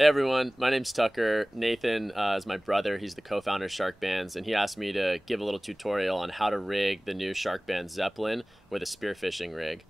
Hey everyone, my name's Tucker. Nathan uh, is my brother. He's the co-founder of Sharkbanz, and he asked me to give a little tutorial on how to rig the new Shark Band Zeppelin with a spearfishing rig.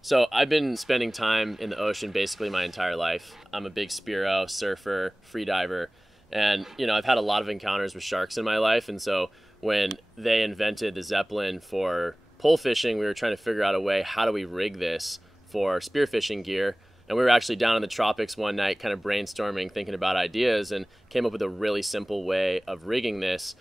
So I've been spending time in the ocean basically my entire life. I'm a big spearo, surfer, freediver, and you know I've had a lot of encounters with sharks in my life. And so when they invented the Zeppelin for pole fishing, we were trying to figure out a way how do we rig this for spearfishing gear and we were actually down in the tropics one night, kind of brainstorming, thinking about ideas, and came up with a really simple way of rigging this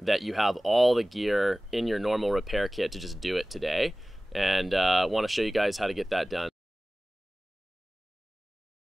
that you have all the gear in your normal repair kit to just do it today. And uh, want to show you guys how to get that done.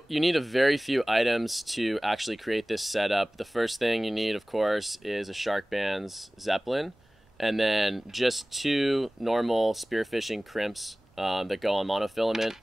You need a very few items to actually create this setup. The first thing you need, of course, is a Sharkbanz Zeppelin, and then just two normal spearfishing crimps um, that go on monofilament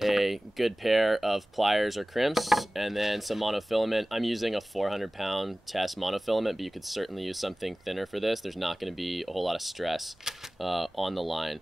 a good pair of pliers or crimps and then some monofilament. I'm using a 400 pound test monofilament, but you could certainly use something thinner for this. There's not going to be a whole lot of stress uh, on the line.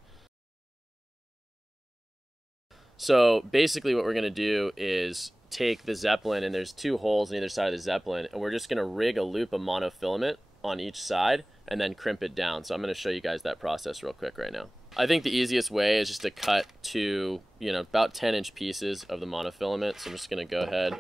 So basically what we're going to do is take the Zeppelin and there's two holes on either side of the Zeppelin and we're just going to rig a loop of monofilament on each side and then crimp it down. So I'm going to show you guys that process real quick right now. I think the easiest way is just to cut to, you know, about 10 inch pieces of the monofilament. So I'm just going to go ahead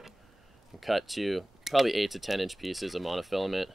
and cut to probably 8 to 10 inch pieces of monofilament.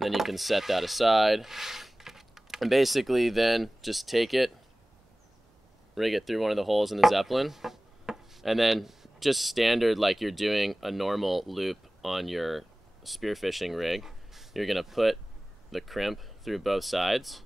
Then you can set that aside. And basically then just take it, rig it through one of the holes in the Zeppelin, and then just standard like you're doing a normal loop on your spearfishing rig. You're going to put the crimp through both sides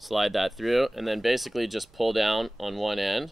slide that through, and then basically just pull down on one end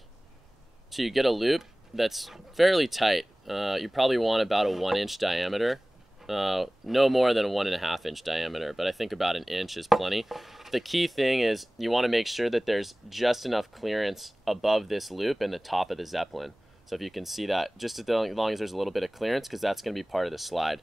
so you get a loop that's fairly tight. Uh, you probably want about a one inch diameter, uh, no more than a one and a half inch diameter, but I think about an inch is plenty. The key thing is you want to make sure that there's just enough clearance above this loop and the top of the Zeppelin. So if you can see that, just as long as there's a little bit of clearance, because that's going to be part of the slide.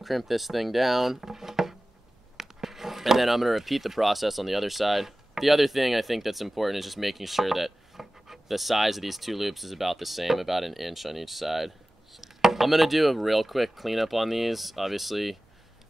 Crimp this thing down, and then I'm going to repeat the process on the other side. The other thing I think that's important is just making sure that the size of these two loops is about the same, about an inch on each side. I'm going to do a real quick cleanup on these. Obviously,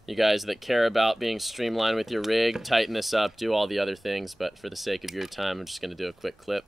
you guys that care about being streamlined with your rig, tighten this up, do all the other things, but for the sake of your time, I'm just going to do a quick clip.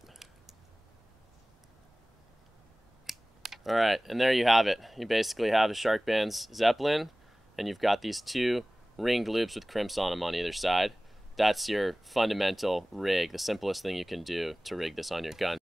All right, and there you have it. You basically have a Sharkbanz Zeppelin, and you've got these two ringed loops with crimps on them on either side. That's your fundamental rig, the simplest thing you can do to rig this on your gun.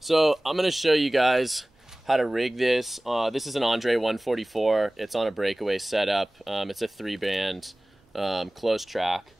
So I'm going to show you guys how to rig this. Uh, this is an Andre 144. It's on a breakaway setup. Um, it's a three band um, closed track.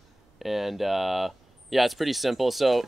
And uh, yeah, it's pretty simple. So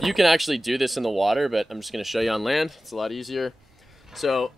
you can actually do this in the water, but I'm just going to show you on land. It's a lot easier. So,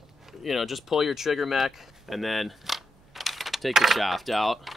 you know, just pull your trigger mech and then take the shaft out.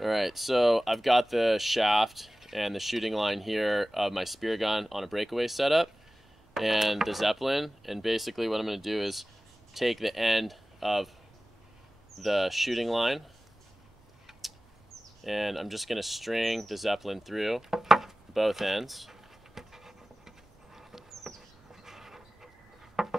All right, so I've got the shaft and the shooting line here of my spear gun on a breakaway setup and the Zeppelin. And basically what I'm gonna do is take the end of the shooting line and I'm just gonna string the Zeppelin through both ends.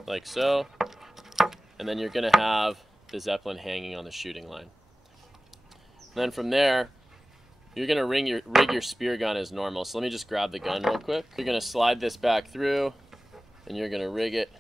Like so. And then you're gonna have the Zeppelin hanging on the shooting line. And then from there, you're gonna ring your, rig your spear gun as normal. So let me just grab the gun real quick. You're gonna slide this back through and you're gonna rig it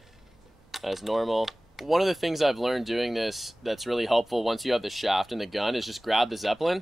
as normal. One of the things I've learned doing this that's really helpful once you have the shaft and the gun is just grab the Zeppelin,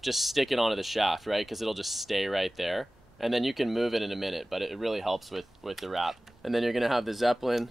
just stick it onto the shaft, right? Because it'll just stay right there. And then you can move it in a minute, but it really helps with, with the wrap. And then you're gonna have the Zeppelin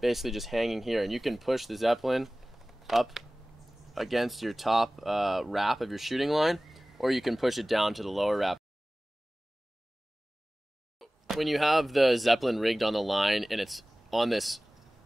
basically just hanging here. And you can push the Zeppelin up against your top uh, wrap of your shooting line, or you can push it down to the lower wrap. When you have the Zeppelin rigged on the line and it's on this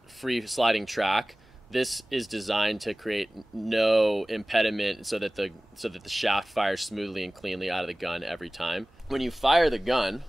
free sliding track, this is designed to create no impediment so that the so that the shaft fires smoothly and cleanly out of the gun every time. When you fire the gun,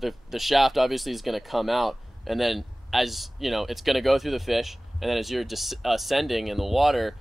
the the shaft obviously is going to come out and then as you know, it's going to go through the fish and then as you're ascending in the water,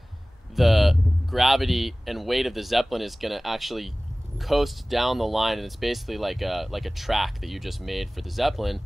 the gravity and weight of the zeppelin is going to actually coast down the line, and it's basically like a like a track that you just made for the zeppelin,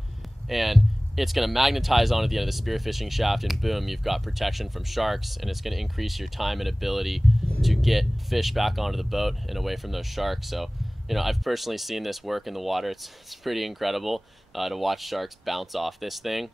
and it's going to magnetize onto the end of the spearfishing shaft, and boom, you've got protection from sharks, and it's going to increase your time and ability to get fish back onto the boat and away from those sharks. So, you know, I've personally seen this work in the water. It's it's pretty incredible uh, to watch sharks bounce off this thing,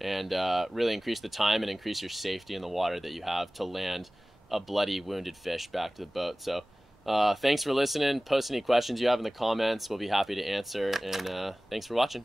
and uh, really increase the time and increase your safety in the water that you have to land a bloody wounded fish back to the boat. So. Uh, thanks for listening. Post any questions you have in the comments. We'll be happy to answer. And uh, thanks for watching.